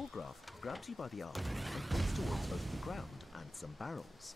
Wargraph grabs you by the arm and points towards both the ground and some barrels.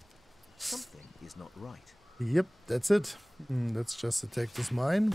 Something is not right. Yep, that's it. Mm, let's just attack this mine.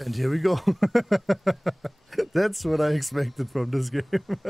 And here we go. that's what I expected from this game.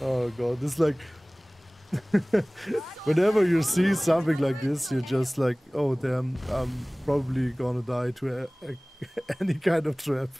oh god, this like whenever you see something like this, you're just like, oh damn, I'm probably gonna die to any kind of trap.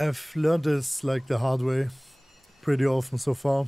I've learned this like the hard way pretty often so far.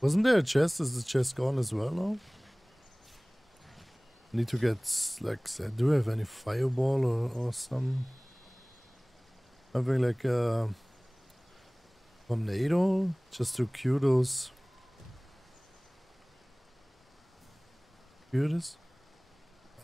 Wasn't there a chest? Is the chest gone as well now? Need to get like do I have any fireball or, or some something like a tornado just to cure those cure this?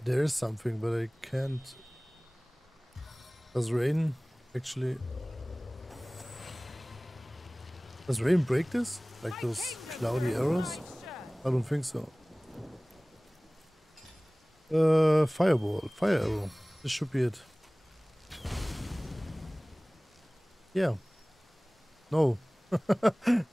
There is something but I can't does rain actually does rain break this? Like those cloudy arrows? I don't think so. Uh, fireball, fire arrow. This should be it. Yeah. No. I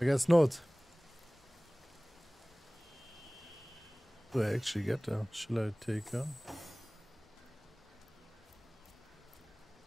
guess not. Do I actually get there? Shall I take her?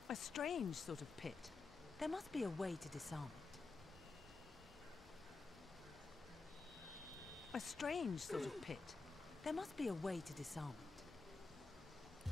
A strange sort of pit. There must be a way to disarm it. A strange sort of pit. There must be a way to disarm it.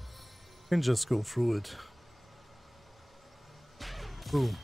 Can just go through it. Boom.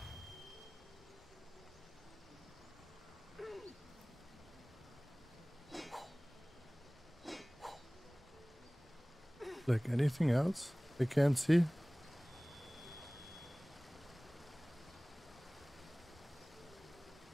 Like anything else I can't see?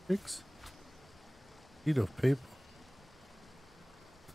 Six? Sheet of paper.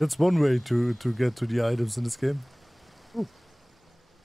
That's one way to, to get to the items in this game. Oh.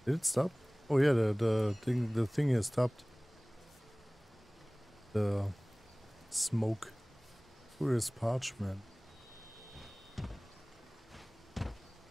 Did it stop? Oh yeah, the, the thing the thing has stopped. The smoke. Where is parchment?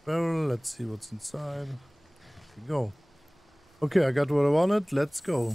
Well, let's see what's inside. Here we go. Okay, I got what I wanted. Let's go.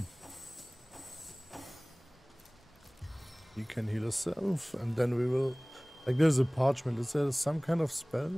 You can heal yourself, and then we will like there's a parchment. Is there some kind of spell?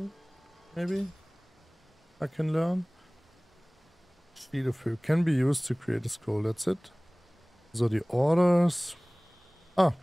Maybe? I can learn? Sheet of Fuel can be used to create a scroll, that's it. So the orders. Ah.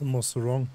Almost wrong.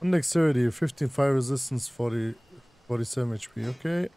On dexterity, 15 fire resistance, 40 47 HP, okay.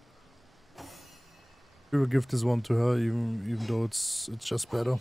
We will give this one to her even even though it's it's just better.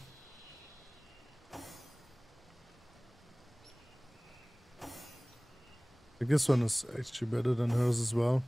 this one is actually better than hers as well.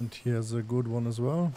And he has a good one as well.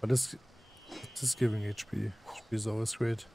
But this, this giving HP. HP is always great.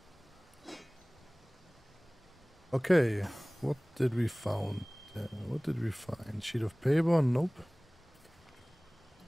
Okay, what did we found? Uh, what did we find? Sheet of paper? Nope.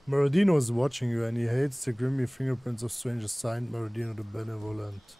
Maradino is watching you and he hates the grimy fingerprints of strangers signed Maradino the Benevolent.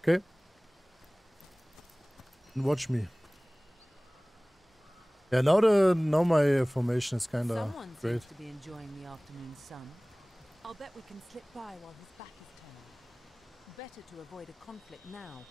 Okay. And watch me. Yeah, now the now my formation is kind of great. seems to be enjoying the afternoon sun. I'll bet we can slip by while his back is turned. Better to avoid a conflict now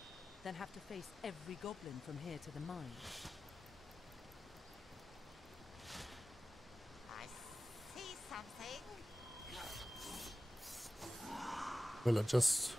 than have to face every goblin from here to the mine. I see something. Well, I just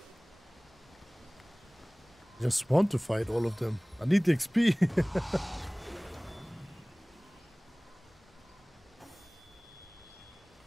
just want to fight all of them. I need the XP.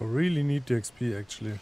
I really need the XP actually.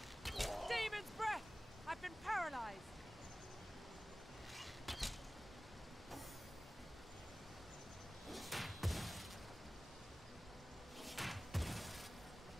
Demon's breath! I've been paralyzed.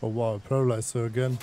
Oh wow, paralyzed her again.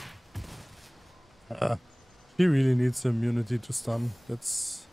Uh, she really needs the immunity to stun. That's...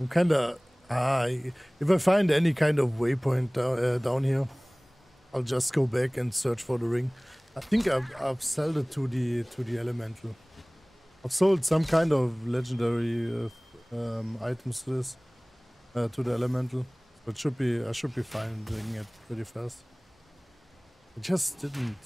I'm kinda... Ah, if I find any kind of waypoint down, uh, down here, I'll just go back and search for the ring. I think I've, I've sold it to the to the elemental. I've sold some kind of legendary uh, um, items to this, uh, to the elemental. So it should be, I should be fine doing it pretty fast. I just didn't.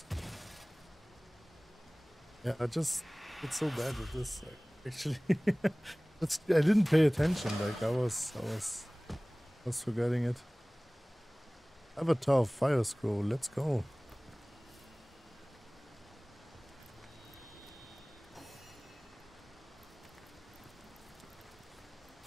Yeah, I just, it's so bad with this, like, actually. I didn't pay attention, like, I was, I was, I was forgetting it. Avatar Fire Scroll, let's go.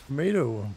Tomato.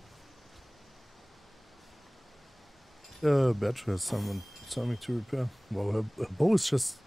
Uh, battery has someone, something to repair. Wow, her, her bow is just...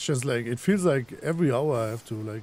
It's just like, it feels like every hour I have to like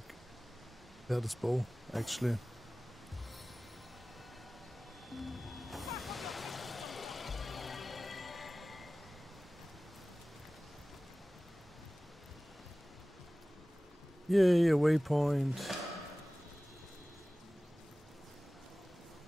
repair this bow, actually. Yay, a waypoint.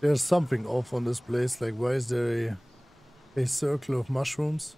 There's something off on this place, like why is there a, a circle of mushrooms?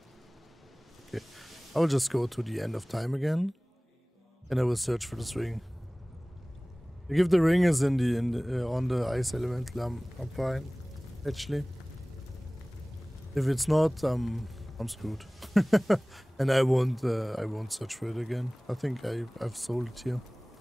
I will just go to the end of time again. And I will search for this ring. If the ring is in the, in the uh, on the ice elemental, I'm, I'm fine, actually. If it's not, um, I'm screwed. and I won't, uh, I won't search for it again. I think I, I've sold it here.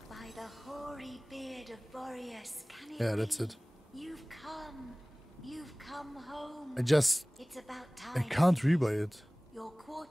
By the hoary beard of Boreas, can it Yeah, that's it. You've come. You've come home. I just, It's about time. I can't rebuy it.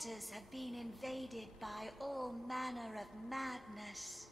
Quarters have been invaded by all manner of madness.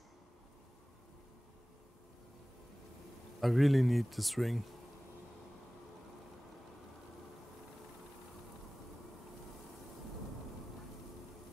I really need this ring.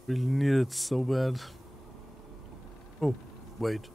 Really need it so bad. Oh, wait.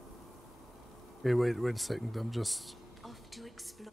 Okay, wait, wait a second. I'm just. Off to explore.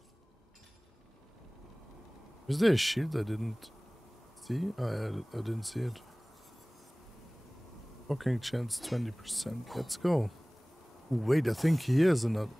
Is there a shield I didn't see? Oh, I, I didn't see it. Walking chance 20%. Let's go. Wait, I think he has another.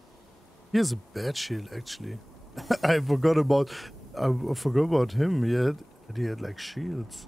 He has a bad shield actually. I forgot about. I I forgot about him. He had, he had like shields.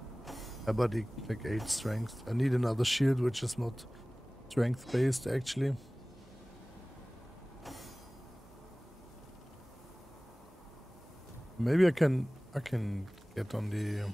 Uh, but he like 8 strength. I need another shield which is not strength based actually. Maybe I can I can get on the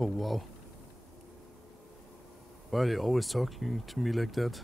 Oh wow. Why are they always talking to me like that?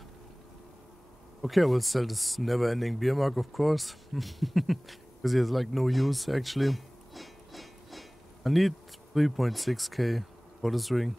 Okay, I will sell this never ending beer mug of course. Because he has like no use actually. I need 3.6k for this ring.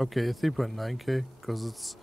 Okay, 3.9k because it's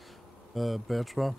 uh, Bertra.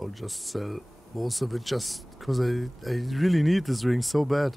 I'll just sell most of it just because I, I really need this ring so bad.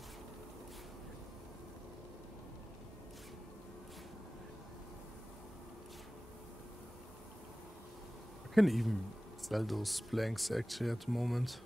I can even sell those blanks actually at the moment.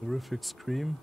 Horrific Scream.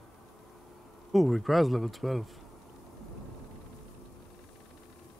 Oh, requires level 12.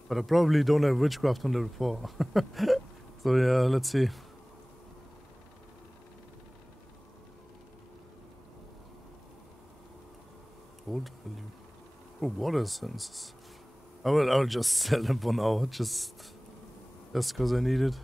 But I probably don't have Witchcraft on level 4. so yeah, let's see. Gold value. Oh, water essences. I will, I will just sell them for now, just, just because I need it.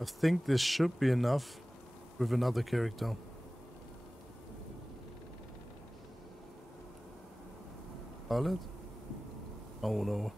I think this should be enough with another character. Scarlet? Oh no.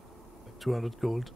Like 200 gold.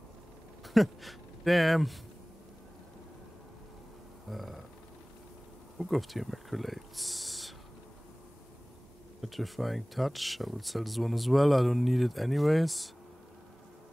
Damn. Uh, Book of the Immaculates. Petrifying Touch. I will sell this one as well. I don't need it anyways.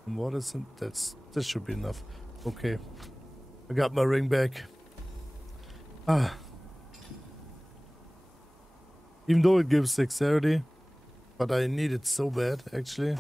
And what is it? That's that should be enough. Okay. I got my ring back. Ah. Even though it gives dexterity, but I need it so bad, actually.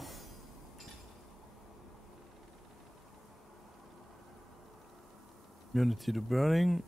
Immunity to burning.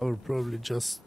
I will probably just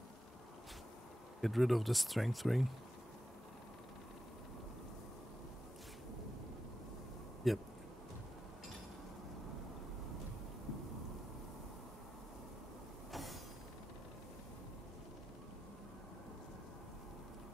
get rid of the strength ring. Yep.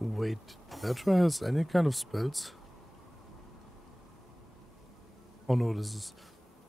Wait, Petra has any kind of spells? Oh no, this is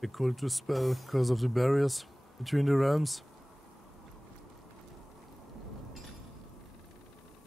a culture spell because of the barriers between the realms.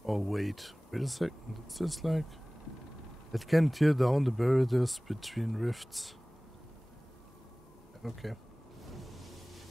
Oh wait, wait a second, it's just like... It can tear down the barriers between rifts. Okay.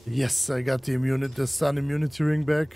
Yes, I got the immunity, the sun immunity ring back.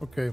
Okay.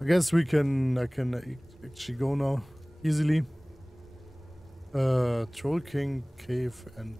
I guess we can, I can actually go now easily. Uh, Troll King Cave and...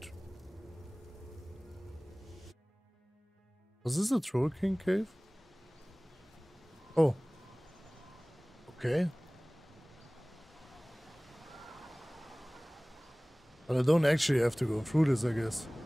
Was this a Troll King Cave? Oh. Okay. But I don't actually have to go through this, I guess.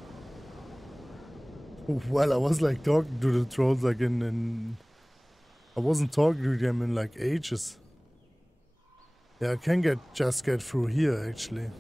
Well, I was like talking to the trolls like in, in I wasn't talking to them in like ages. Yeah, I can get just get through here actually.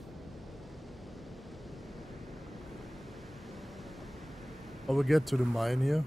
I will get to the mine here.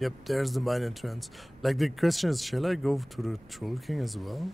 Yep, there's the mine entrance. Like the question is, shall I go to the Troll King as well?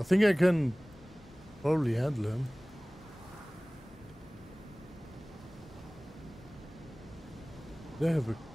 I think I can probably handle him. I have a...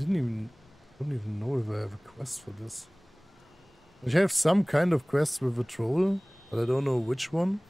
didn't even... don't even know if I have a quest for this. I have some kind of quest with a troll, but I don't know which one.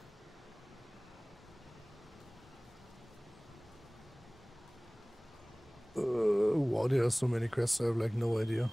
Uh, wow, there are so many quests, I have like no idea.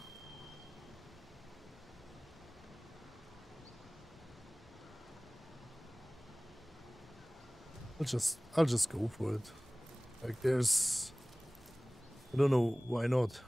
I'll just, I'll just go for it. Like there's I don't know why not.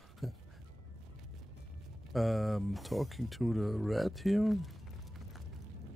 Um, talking to the rat here.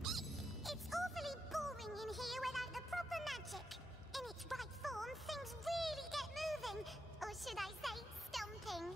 It's awfully boring in here without the proper magic. In its right form, things really get moving. Or should I say, stomping.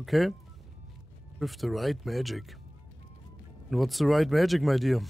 Okay. With the right magic. And what's the right magic, my dear?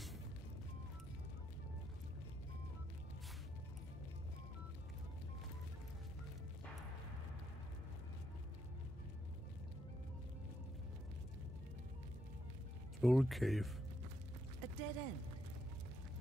Cave. A dead end.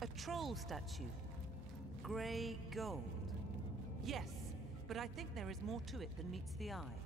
A troll statue. Grey gold. Yes, but I think there is more to it than meets the eye.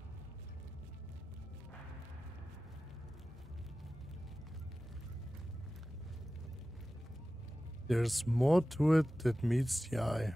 There's more to it that meets the eye.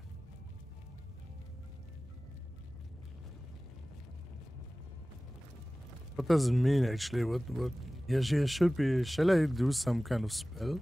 What does it mean actually? What what yeah, she should be shall I do some kind of spell?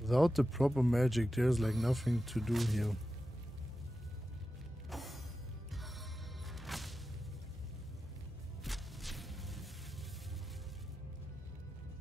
Without the proper magic there's like nothing to do here.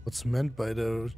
What's meant by the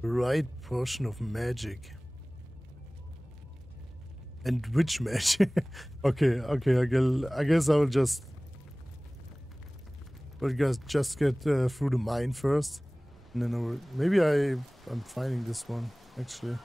right portion of magic? And which match? okay, okay, I guess, I guess I will just... We'll just, just get uh, through the mine first. And then I will, maybe I, I'm finding this one, actually.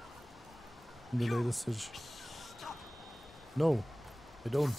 In the latest stage. No, I don't.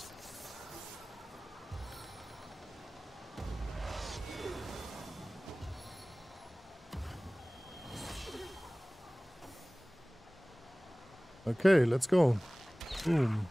Okay, let's go. Boom.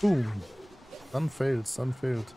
Boom. Sun failed, sun failed.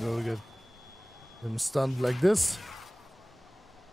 We'll get him stunned like this.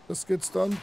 Just get stunned.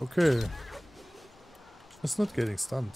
Okay. It's not getting stunned.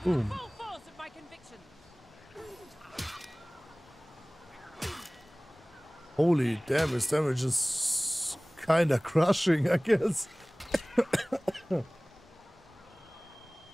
Strike! Boom. Full force of my conviction! Holy damn, his damage is kinda crushing, I guess.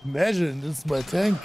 Imagine, this is my tank.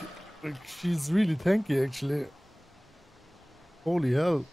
Like, she's really tanky, actually. Holy hell.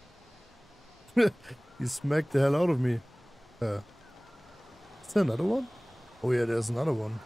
he smacked the hell out of me. Uh, Is there another one? Oh yeah, there's another one.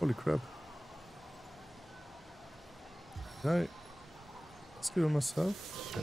Holy crap. Can I skill myself?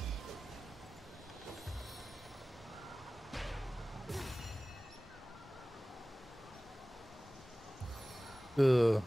Uh,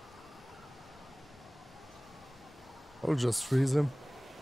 I'll just freeze him.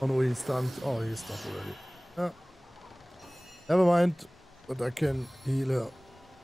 Oh no, he's stunned. Oh, he's stunned already. Yeah. Never mind. But I can heal her.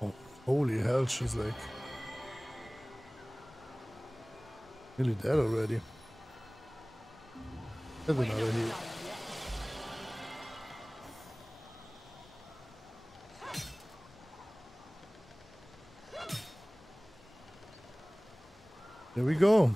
Oh, holy hell, she's like... Nearly dead already. Have another heal. There we go.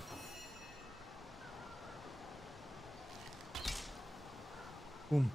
Boom.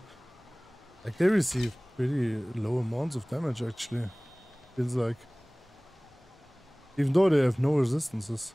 Like they receive pretty low amounts of damage actually. Feels like. Even though they have no resistances.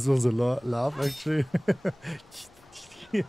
This was a la laugh actually.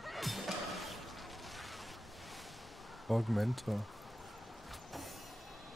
Augmenter.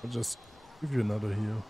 I'll just give you another heal.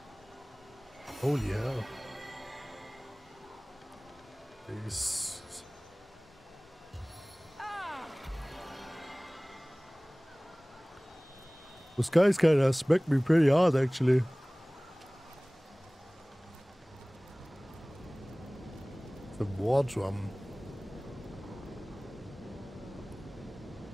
Holy hell. Please. Those guys kinda smacked me pretty hard actually. The war drum.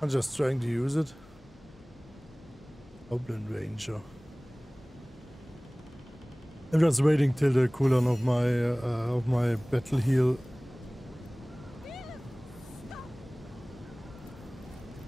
I'm just trying to use it. Goblin Ranger. I'm just waiting till the cooldown of my uh, of my battle heal.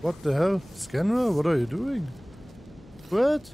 What the hell? Scanner? What are you doing? What?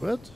What?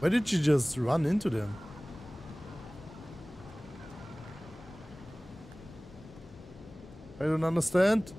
Why did you just run into them? I don't understand.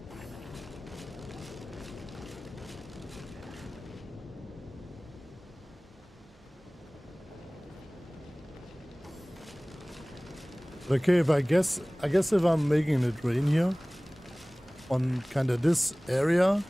Okay, if I guess, I guess if I'm making it rain here, on kind of this area,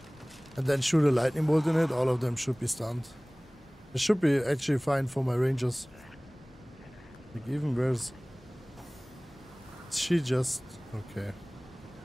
and then shoot a lightning bolt in it, all of them should be stunned. It should be actually fine for my rangers. Like even where's... She just... Okay.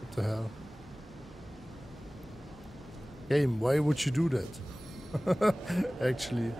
What the hell? Game, why would you do that? actually.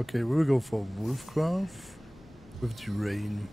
Okay, we will go for Wolfcraft with the rain.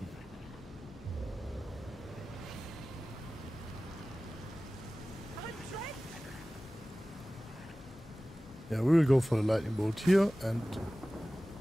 Yeah, we will go for the lightning bolt here and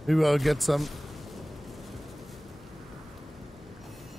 maybe I'll get some.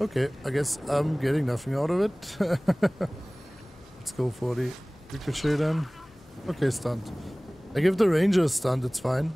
Okay, I guess I'm getting nothing out of it. Let's go for the ricochet then. Okay, stunned. I give the ranger a stunt, it's fine.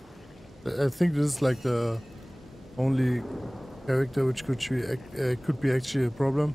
I think this is like the only character which could be, uh, could be actually a problem.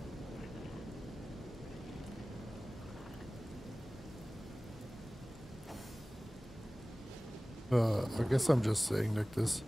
Uh, I guess I'm just saying like this.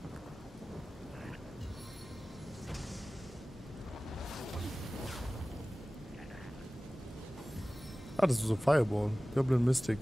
Ah, this was a fireball. Goblin Mystic.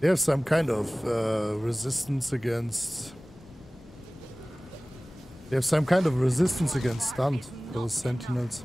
They have some kind of uh, resistance against. They have some kind of resistance against stunt, those sentinels.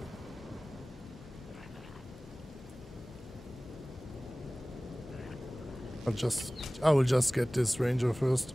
I'll just. I will just get this ranger first.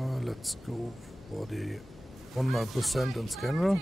Uh, let's go for the 100% and scanner.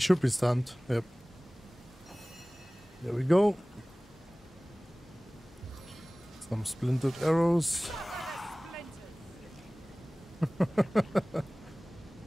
He should be stunned. Yep. There we go. Some splintered arrows. oh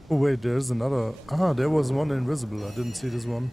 wait, there's another. Ah, there was one invisible. I didn't see this one.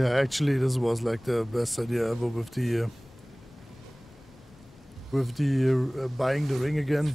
Yeah, actually, this was like the best idea ever with the uh, with the uh, buying the ring again.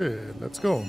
Okay, let's go.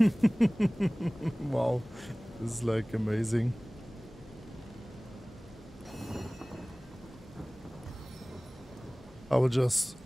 wow, this is like amazing. I will just...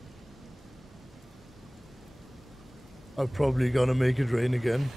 I'm probably gonna make it rain again.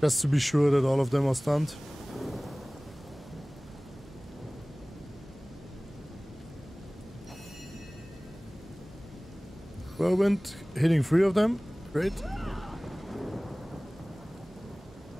Just to be sure that all of them are stunned. Whirlwind hitting three of them. Great.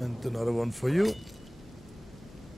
And another one for you.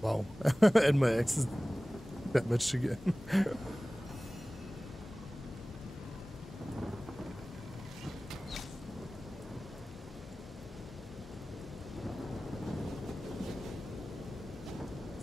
Wow. and my axe is damaged again.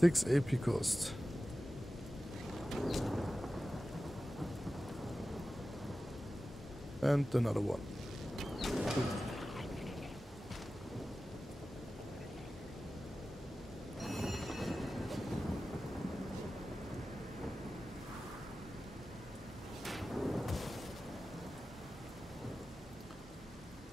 Six AP cost. And another one.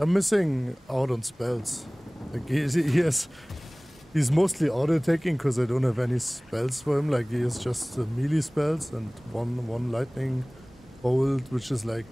I'm missing out on spells. Like he, he's mostly auto attacking because I don't have any spells for him. Like he has just uh, melee spells and one one lightning bolt, which is like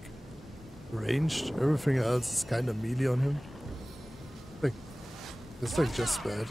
ranged. Everything else is kind of melee on him. Like it's like just bad.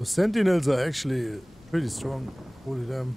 The sentinels are actually pretty strong. Holy damn.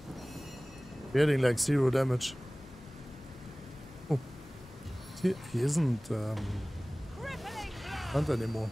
Getting like zero damage. Oh. He, he isn't um, Hunt anymore.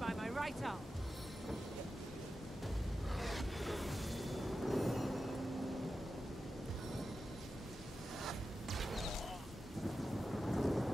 By my right arm.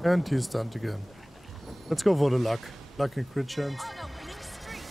And he's stunned again. Let's go for the luck. Luck and crit chance. On a winning streak.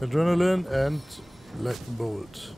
Adrenaline and lightning bolt.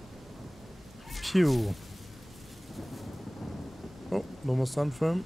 Pew. Oh, no more stun for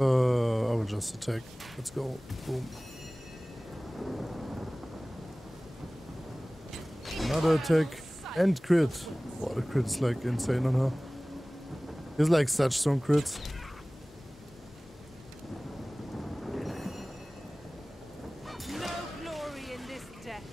Uh, I will just attack. Let's go. Boom. Another attack and crit. Wow, the crit's like insane on her. He's like such strong crits. No glory in this death.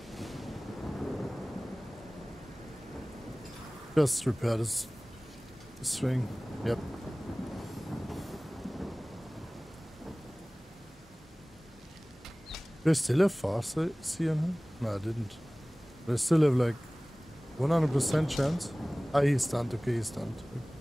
Just repair this, this string. Yep. Do I still have fast see on him? No, I didn't. But I still have like 100% chance. Ah, he's stunned. Okay, he's stunned.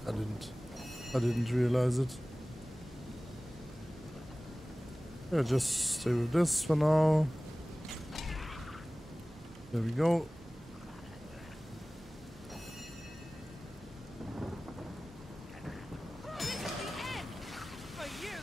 I didn't. I didn't realize it. Yeah, just stay with this for now. There we go. This is the end. For you.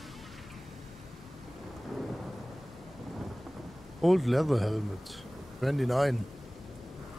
Old leather helmet, 29.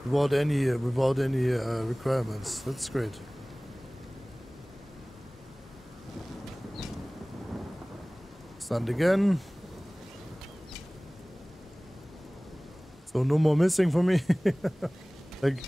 Without any uh, without any uh, requirements. That's great. Stunned again. So no more missing for me. like,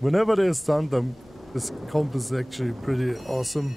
whenever they're stunned, I'm, this comp is actually pretty awesome.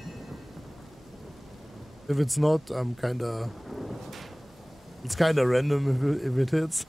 If it's not, I'm kinda... It's kinda random if it, if it hits.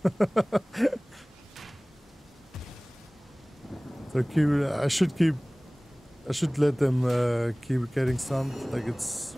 so keep, I should keep... I should let them uh, keep getting stunned. Like it's...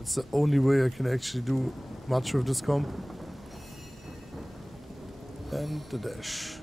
It's the only way I can actually do much with this comp. And the dash.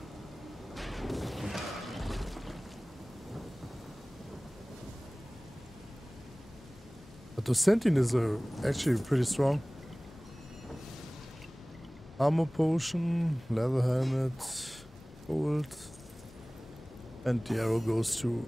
The sentinels are actually pretty strong. Armor potion, leather helmet, gold. And the arrow goes to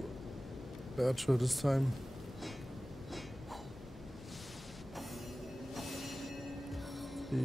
Bertra this time. See.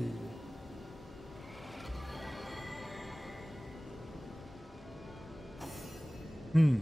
Hmm.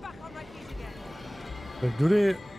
Back on my feet again. Like, do they...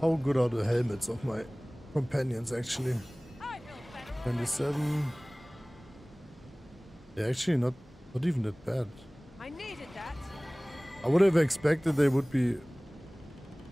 How good are the helmets of my companions, actually? I feel better. 27... They're actually not, not even that bad. I needed that. I would have expected they would be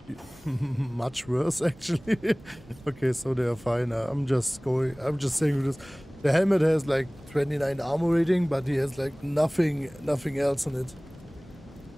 much worse actually. okay, so they are fine. Uh, I'm just going. I'm just saying this. The helmet has like 29 armor rating, but he has like nothing, nothing else on it.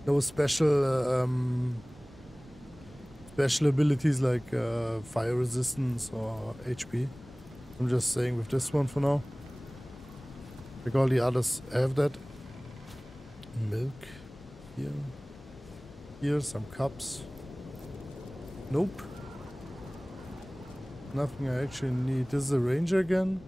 No special, uh, um, special abilities like uh, fire resistance or HP. I'm just saying with this one for now. Like all the others have that. Milk here. Here, some cups. Nope. Nothing I actually need. This is a ranger again.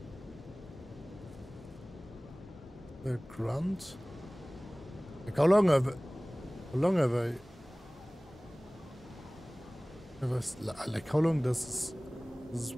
A grunt. Like how long have how long have I like how long does this,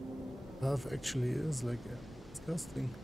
path actually is like uh, disgusting.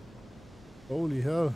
Holy hell.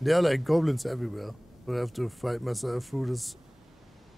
There are like goblins everywhere. So I have to fight myself through this.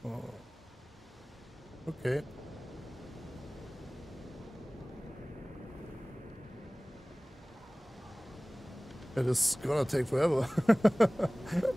Oh. Okay. It is gonna take forever.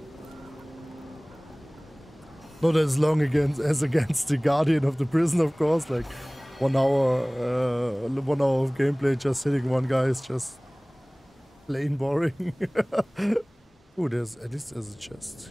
Not as long against as against the guardian of the prison, of course. Like one hour, uh, one hour of gameplay just hitting one guy is just plain boring. oh, there's at least there's a chest.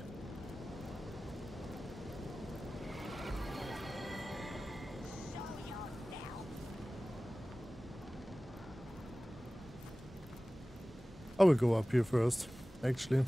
I will go up here first, actually.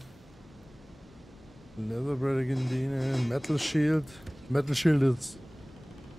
Leather Brigandine, Metal Shield. Metal Shield is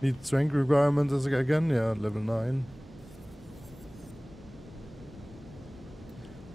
need strength requirement as again, yeah, level 9.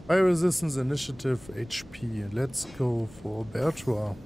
Fire resistance initiative HP. Let's go for Bertra.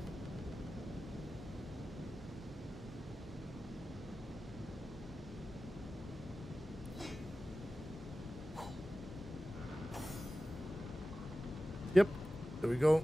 Yep, there we go.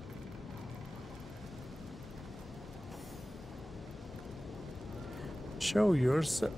Show yourself.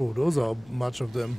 Oh, those are much of them.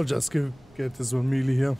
I'll just give, get this one melee here.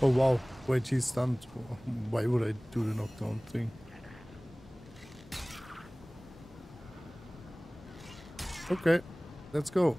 Oh wow, wait, he's stunned. Why would I do the knockdown thing? Okay, let's go.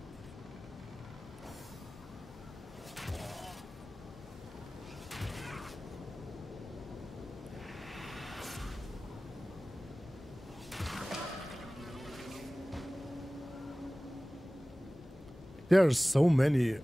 There are so many,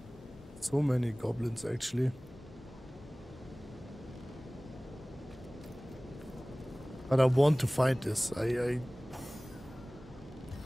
So many goblins actually. But I want to find this. I, I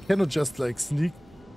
cannot just like sneak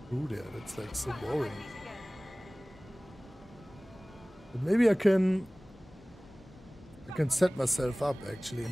through there. That's like so boring. But maybe I can I can set myself up actually.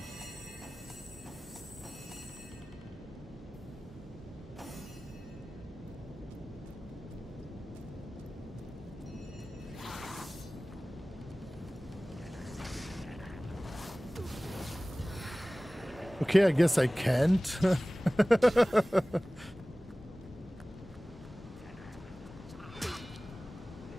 Okay, I guess I can't.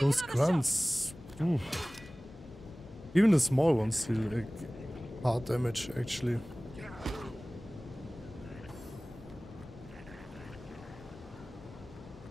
Those grunts. ooh. Even the small ones do like, hard damage, actually.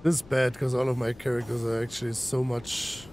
This is bad because all of my characters are actually so much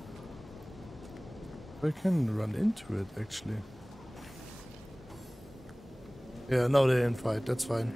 I can run into it, actually. Yeah, now they're in fight. That's fine.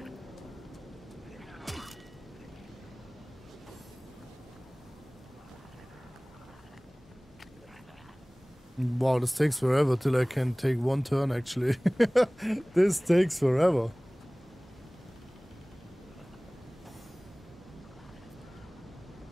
Wow, this takes forever till I can take one turn, actually. this takes forever.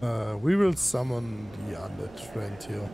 Uh, we will summon the undead friend here.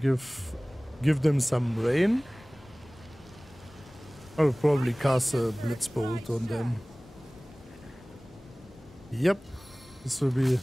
Give give them some rain. I'll probably cast a blitz bolt on them. Yep, this will be.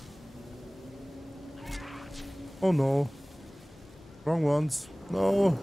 Oh no! Wrong ones. No.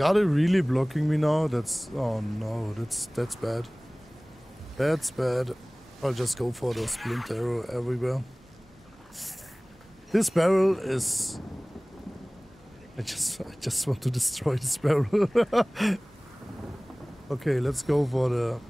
Are they really blocking me now? That's oh no, that's that's bad. That's bad. I'll just go for the splint arrow everywhere. This barrel is... I just, I just want to destroy this barrel. okay, let's go for the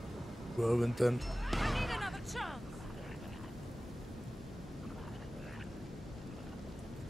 whirlwind then.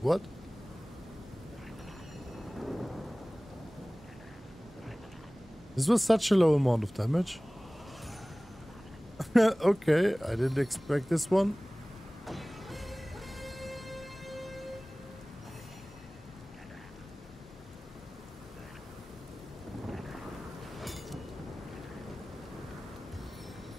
What? This was such a low amount of damage. okay, I didn't expect this one.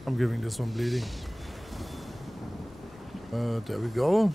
I'm giving this one bleeding. Uh, there we go.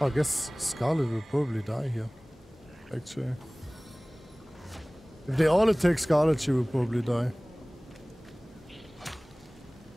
I guess Scarlet will probably die here. Actually. If they all attack Scarlet, she will probably die.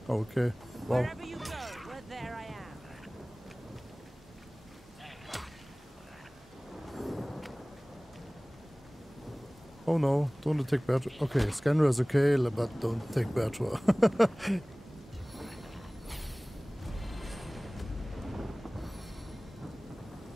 Okay. Wow. Wherever you go, there I am. Oh no, don't attack Bertra. Okay, Scanra is okay, but don't attack Bertra.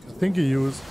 I think he used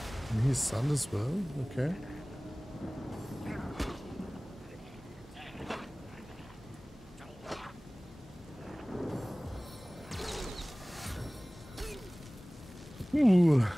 his son as well. Okay.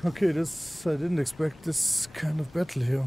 Okay, this I didn't expect this kind of battle here.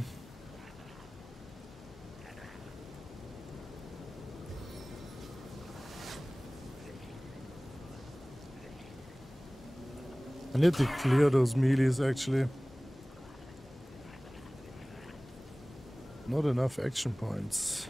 I need to clear those melees actually. Not enough action points.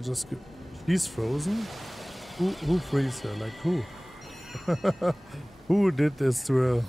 Just go- she's frozen. Who who frees her? Like who? who did this to her?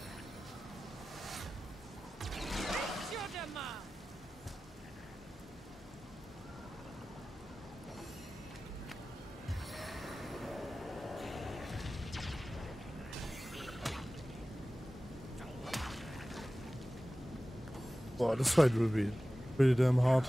Wow, this fight will be pretty damn hard.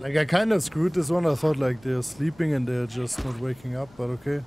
Like I kind of screwed this one. I thought like they're sleeping and they're just not waking up, but okay.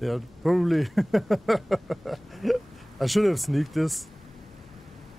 Yeah, probably. I should have sneaked this.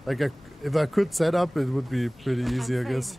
Like, I, if I could set up, it would be pretty easy, I guess.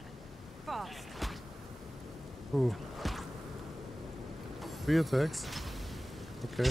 Ooh. Three attacks. Okay.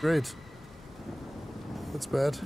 Great. That's bad.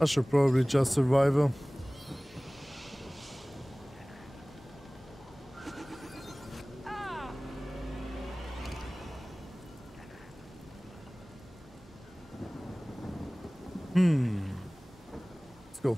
I should probably just survive her.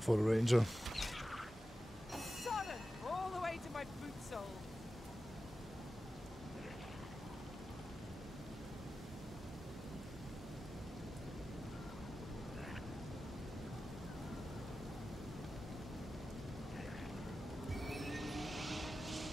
For the ranger. Sodden! All the way to my boot sole.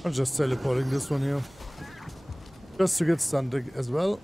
I'm just teleporting this one here. Just to get stunned as well.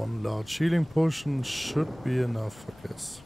One large healing potion should be enough, I guess.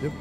Yep.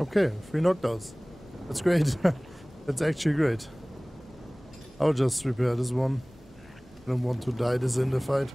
Okay, three knockdowns. That's great. That's actually great. I'll just repair this one. Don't want to die this in the fight.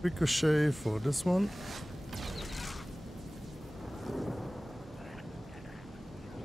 Ricochet for this one.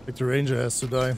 The ranger has to die.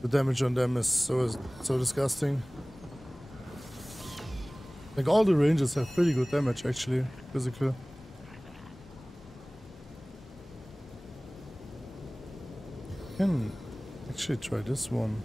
The damage on them is so so disgusting. Like all the rangers have pretty good damage actually, physical. Can actually try this one.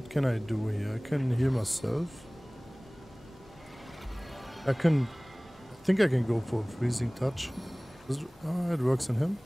What can I do here? I can heal myself. I can... I think I can go for a freezing touch. Does, oh, it works on him.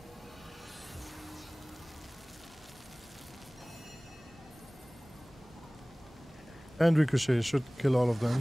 And Ricochet should kill all of them.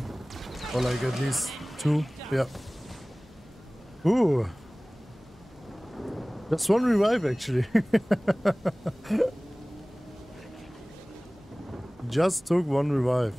Or like at least two. Yeah. Ooh. Just one revive actually. Just took one revive.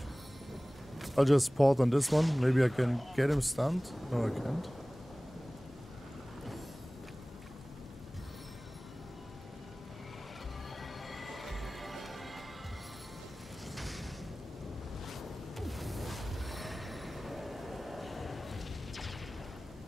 I'll just port on this one. Maybe I can get him stunned. No, I can't.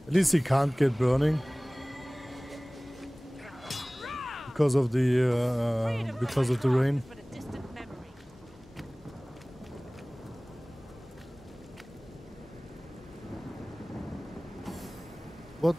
At least he can't get burning. Because of the uh, because of the rain. But a distant memory. What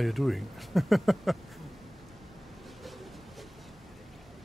are you doing?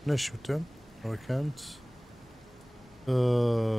Can I shoot him? No, I can't. Uh,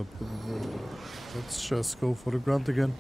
let's just go for the grunt again.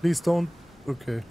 Please don't. Okay.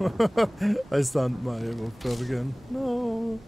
I stunned my Evoker again. No.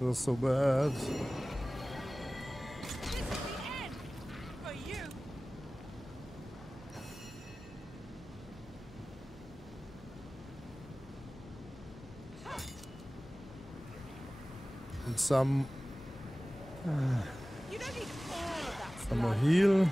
It was so bad. Some, that some more heal.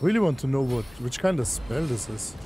really want to know what which kind of spell this is.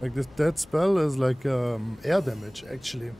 Like this that spell is like um, air damage actually.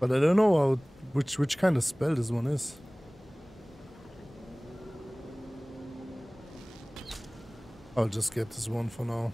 But I don't know how which which kind of spell this one is. I'll just get this one for now.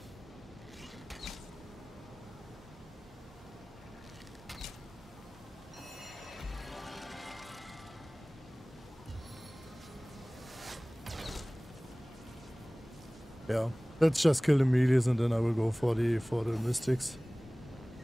Yeah, Let's just kill the melees and then I will go for the for the mystics.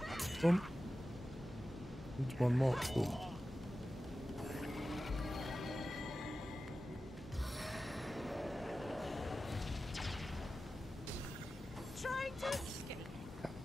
Um, Boom. And one more. Boom.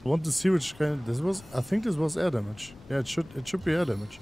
I want to see which kind. This was. I think this was air damage. Yeah, it should. It should be air damage.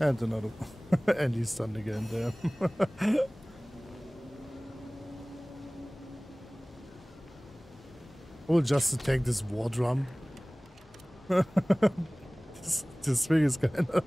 And another. one. and he's stunned again. There. We'll just attack this war drum. this, this thing is kind of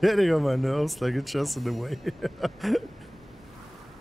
getting on my nerves, like it's just in the way.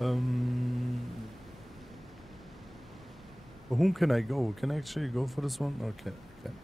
um, for whom can I go? Can I actually go for this one? Okay, okay.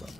Done.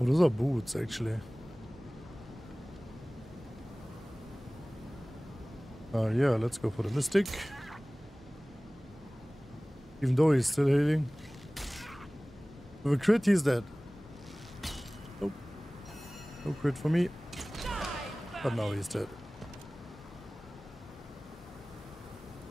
Oh, those are boots, actually. Uh, yeah, let's go for the Mystic. Even though he's still healing. With a crit, he's dead. Nope. No crit for me. But now he's dead.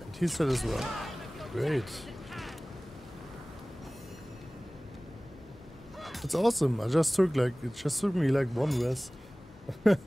And he's dead as well. Great. It's awesome. I just took like it just took me like one rest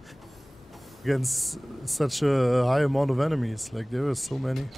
against such a high amount of enemies. Like there were so many.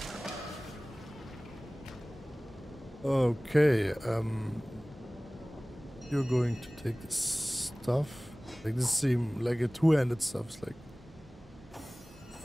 Okay, um you're going to take this stuff. Like this seem like a two-handed stuff. It's like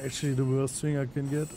actually the worst thing I can get.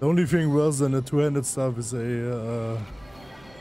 The only thing worse than a two-handed stuff is a uh,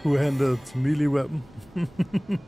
two-handed melee weapon.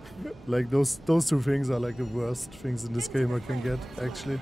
like those those two things are like the worst things in this game I can get actually.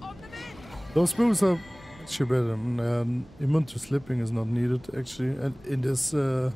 On the mend. Those moves are actually better. Um, immune to slipping is not needed actually, and in this uh,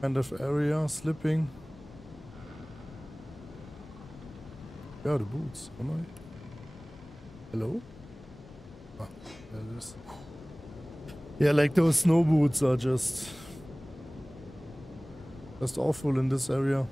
kind of area, slipping. Yeah, the boots. Am I? Hello? Ah, there it is. Yeah, like those snow boots are just just awful in this area.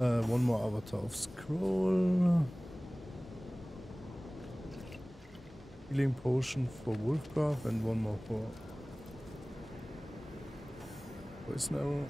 Uh, one more avatar of scroll. Healing potion for Wolgraff and one more for poison arrow.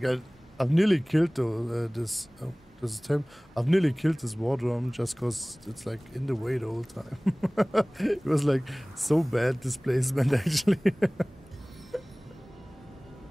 Got, I've nearly killed uh, this. Oh, this is. I've nearly killed this war drum just cause it's like in the way the whole time. it was like so bad displacement actually.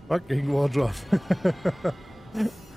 Fucking war drum.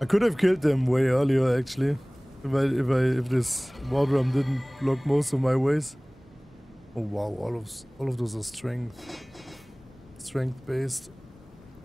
I could have killed them way earlier actually. If I if I if this war drum didn't block most of my ways. Oh wow, all of all of those are strength strength based.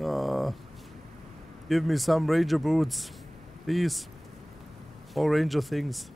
Ah give me some ranger boots. Please. More ranger things.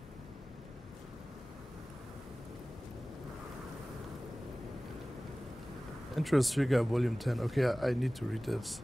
Interest figure volume 10. Okay, I, I need to read this.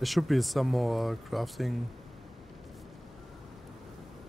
There should be some more crafting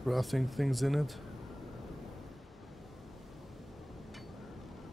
crafting things in it.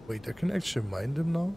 Wait, I can actually mine them now?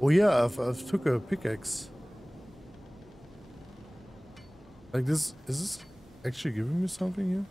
Oh yeah, I've, I've took a pickaxe. Like this, is this actually giving me something here?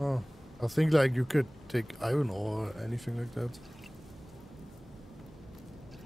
Oh, I think like you could take iron ore or anything like that.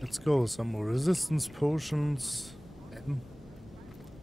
Let's go, some more resistance potions. M.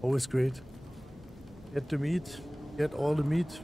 Always great. Get the meat. Get all the meat.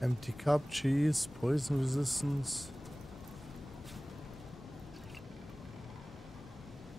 Empty cup, cheese, poison resistance.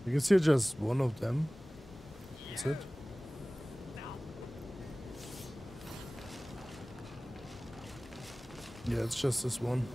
You can you're just one of them. That's it. Yeah, it's just this one.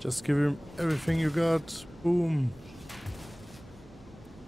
Just give him everything you got. Boom.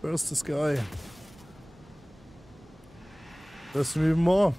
Where's this guy? There's even more.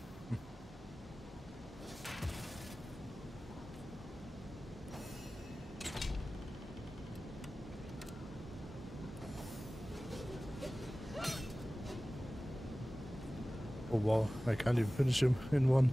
Wow, I can't even finish him in one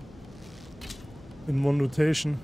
in one rotation.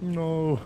No.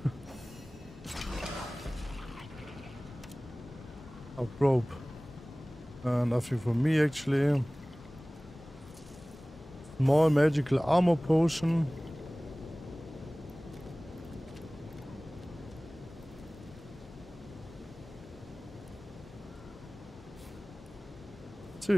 A rope. Uh, nothing for me actually. Small magical armor potion.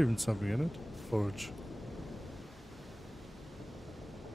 Even something in it? Forage.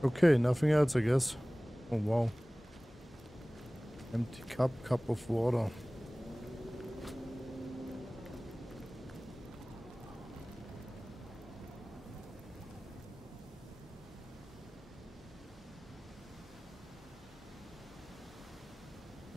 Okay, nothing else I guess. Oh wow. Empty cup, cup of water.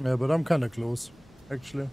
Yeah, but I'm kind of close, actually.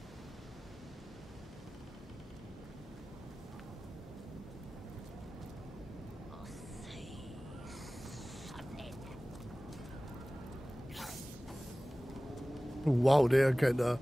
Wow, they are kind of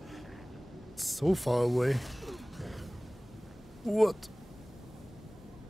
so far away. What?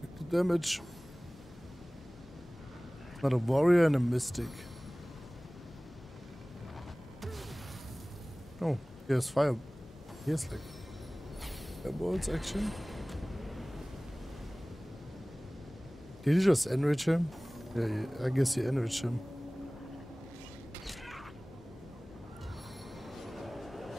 The damage. Not a warrior and a mystic. Oh, here's fire. Here's like fireballs action. Did you just enrich him? Yeah, yeah I guess you enrich him.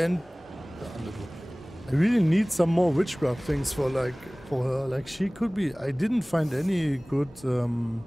And I really need some more witchcraft things for like for her. Like she could be. I didn't find any good um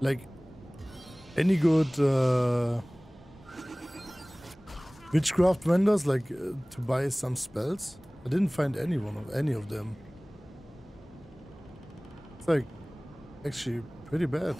like any good uh witchcraft vendors like uh, to buy some spells. I didn't find any one of any of them. It's like actually pretty bad.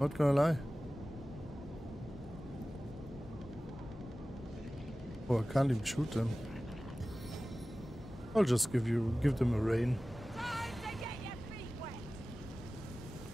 Not gonna lie. Oh, I can't even shoot them. I'll just give you give them a rain.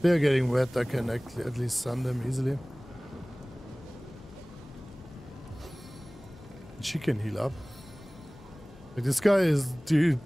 They're getting wet, I can at least sun them easily. She can heal up. This guy is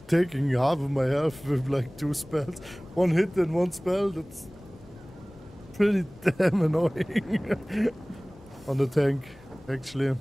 taking half of my health with like two spells. One hit and one spell, that's pretty damn annoying. On the tank, actually.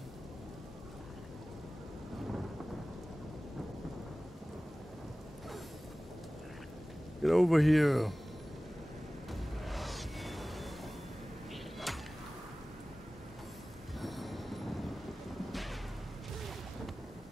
Get over here.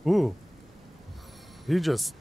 Ooh. He just...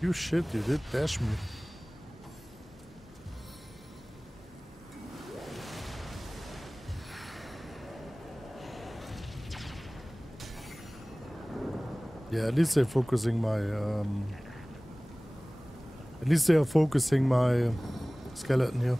You shit, you did dash me. Yeah, at least they're focusing my... Um, at least they are focusing my uh, skeleton here.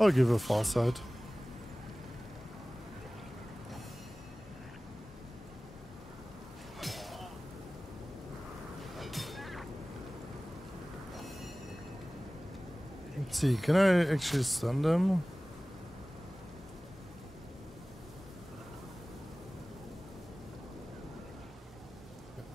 I'll give a Farsight. Let's see, can I actually stun them?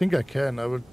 Think I can. I would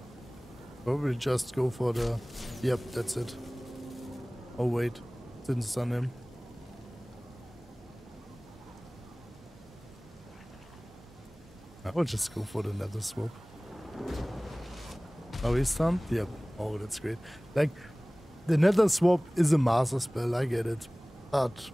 probably just go for the... Yep, that's it. Oh wait, didn't stun him. I will just go for the nether swap. Oh, he's stunned? Yep. Oh, that's great. Like, the nether swap is a master spell, I get it. But...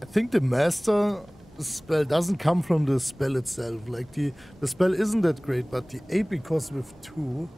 I think the master spell doesn't come from the spell itself. Like the the spell isn't that great, but the AP cost with two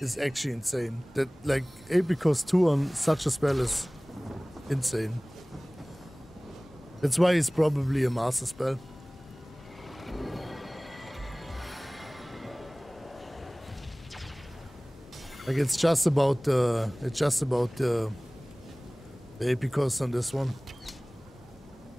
is actually insane. That like AP cost two on such a spell is insane. That's why it's probably a master spell. Like it's just about uh, it's just about uh, the AP cost on this one.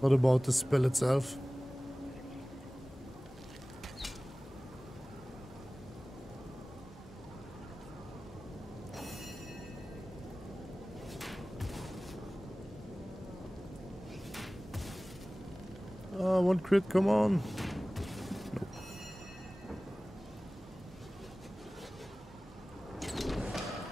Not about the spell itself. Ah, one crit, come on.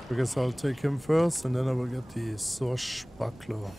I guess I'll take him first and then I will get the Swashbuckler.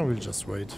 Oh, I will just wait.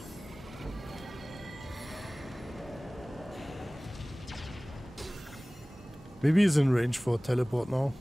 Maybe he's in range for a teleport now.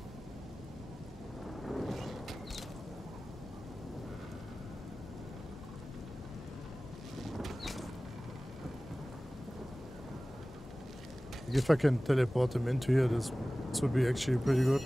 If I can teleport him into here, this, this would be actually pretty good.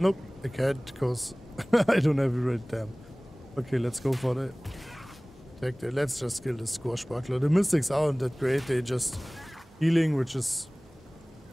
Nope, I can't because I don't have it right damn. Okay, let's go for the attack there. Let's just kill the Swashbuckler. The Mystics aren't that great, they just healing, which is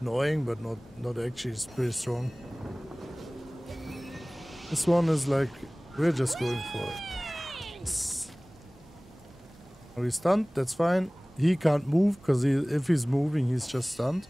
annoying, but not, not actually, it's pretty strong. This one is like, we're just going for it. Are we stunned? That's fine. He can't move, because he, if he's moving, he's just stunned.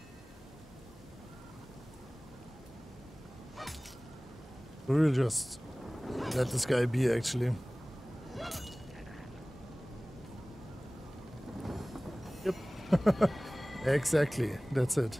We'll just let this guy be, actually. Yep. exactly. That's it.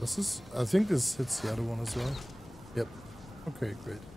This is... I think this hits the other one as well. Yep. Okay, great.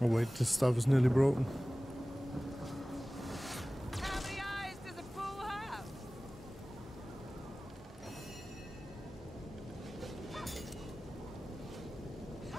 Oh wait, this stuff is nearly broken.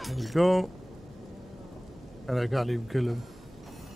There we go. And I can't even kill him.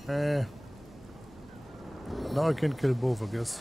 Eh. Now I can kill both, I guess.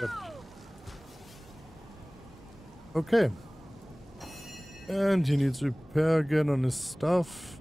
Yep. Okay. And he needs repair again on his stuff.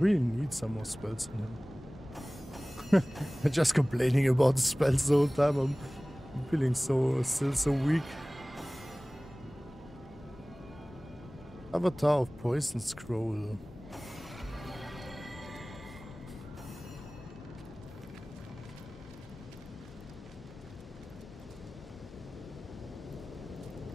Really need some more spells in him. I'm just complaining about the spells the whole time. I'm feeling so still so weak. Avatar of Poison Scroll.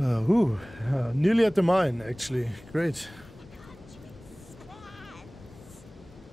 Uh, whew, uh, nearly at the mine, actually. Great.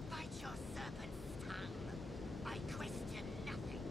Bite your serpent's tongue. I question nothing.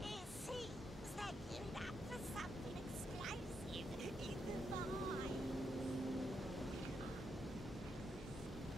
It seems they're gearing up for something explosive in the mine.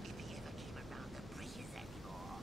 If he ever came around the bridges anymore,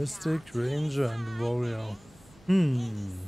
Mystic, Ranger, and Warrior. Hmm.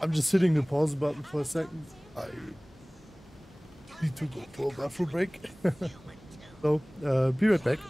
I'm just hitting the pause button for a second. I need to go for a bathroom break. so, uh, be right back.